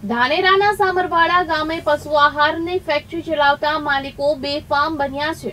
ધાનેરાના સામરવાડા ગામે પશુ આહારની ફેક્ટરી ચલાવતા માલિકો બેફામ બન્યા છે.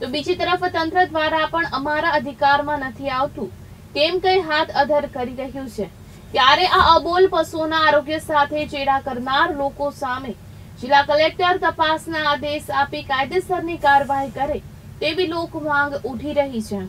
તો બીજી તરફ તંત્ર દ્વારા પણ અમારા અધિકારમાં નથી આવતું. તેમ કઈ હાથ અધર કરી રહ્યું છે. ત્યારે આ અબોલ પશુઓના આરોગ્ય સાથે ચેડા કરનાર લોકો સામે જિલ્લા કલેક્ટર તપાસના આદેશ આપી કાયદેસરની કાર્યવાહી કરે તેવી લોક માંગ ઉઠી રહી છે.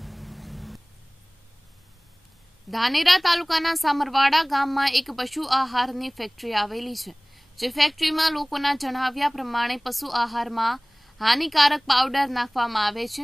ધાનેરા તાલુકાના સામરવાડા ગામમાં એક પશુ આહારની ફેક્ટરી આવેલી છે, જે ફેક્ટરીમાં લોકોના જણાવ્યા પ્રમાણે પશુ આહારમાં હાનિકારક પાવડર નાખવામાં આવે છે,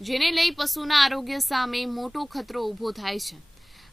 જેને લઈ પશુના આરોગ્ય સામે મોટો ખતરો ઊભો થાય છે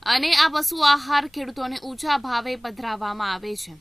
અને આ પશુ આહાર ખેડૂતોને ઊંચા ભાવે પધરાવવામાં આવે છે.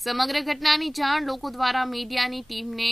સમગ્ર ઘટનાની જાણ લોકો દ્વારા મીડિયાની ટીમને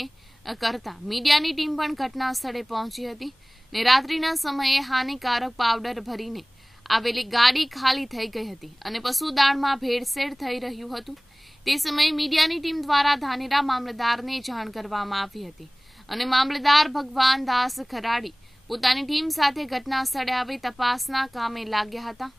કરતા મીડિયાની ટીમ પણ ઘટના સ્થળે પહોંચી હતી ને રાત્રિના સમયે હાનિકારક પાવડર ભરીને આવેલી ગાડી ખાલી થઈ ગઈ હતી અને પશુદાણમાં ભેળસેળ થઈ રહ્યું હતું. તે સમયે મીડિયાની ટીમ દ્વારા ધાનેરા મામલતદારને જાણ કરવામાં આવી હતી અને મામલતદાર ભગવાન દાસ ખરાડી પોતાની ટીમ સાથે ઘટના સ્થળે આવી તપાસના કામે લાગ્યા હતા.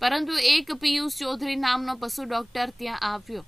પરંતુ એક પિયુષ ચૌધરી નામનો પશુ ડોક્ટર ત્યાં આવ્યો.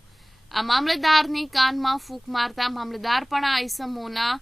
આ મામલતદારની કાનમાં ફૂંક મારતા મામલતદાર પણ આ ઇસમોના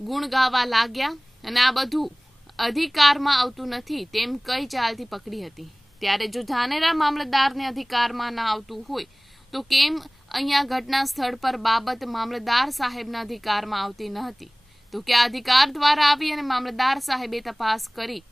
ગુણ ગાવા લાગ્યા અને આ બધું અધિકારમાં આવતું નથી તેમ કઈ ચાલથી પકડી હતી. ત્યારે જો ધાનેરા મામલતદારને અધિકારમાં ના આવતું હોય, તો કેમ અહીંયા ઘટના સ્થળ પર બાબત મામલતદાર સાહેબના અધિકારમાં આવતી ન હતી? તો કે અધિકાર દ્વારા આવી અને મામલતદાર સાહેબે તપાસ કરી.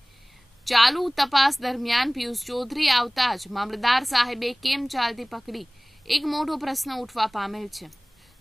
ચાલુ તપાસ દરમિયાન પિયુષ ચૌધરી આવતા જ મામલતદાર સાહેબે કેમ ચાલતી પકડી, એક મોટો પ્રશ્ન ઉઠવા પામેલ છે.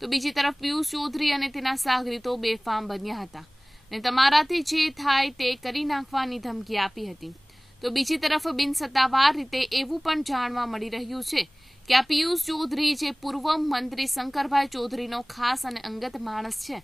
તો બીજી તરફ પિયુષ ચૌધરી અને તેના સાગરીતો બેફામ બન્યા હતા. ને તમારાથી જે થાય તે કરી નાખવાની ધમકી આપી હતી. તો બીજી તરફ બિનસત્તાવાર રીતે એવું પણ જાણવા મળી રહ્યું છે કે આ પિયુષ ચૌધરી જે પૂર્વ મંત્રી શંકરભાઈ ચૌધરીનો ખાસ અને અંગત માણસ છે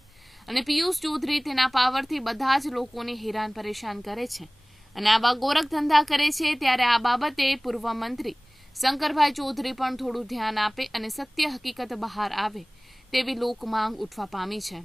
અને પિયુષ ચૌધરી તેના પાવરથી બધા જ લોકોને હેરાન પરેશાન કરે છે અને આવા ગોરખ ધંધા કરે છે ત્યારે આ બાબતે પૂર્વ મંત્રી શંકરભાઈ ચૌધરી પણ થોડું ધ્યાન આપે અને સત્ય હકીકત બહાર આવે તેવી લોક માંગ ઉઠવા પામી છે.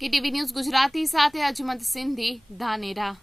કેટીવી ન્યૂઝ ગુજરાતી સાથે અજમત સિંધી ધાનેરા